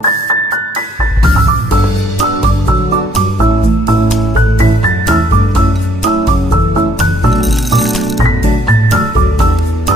you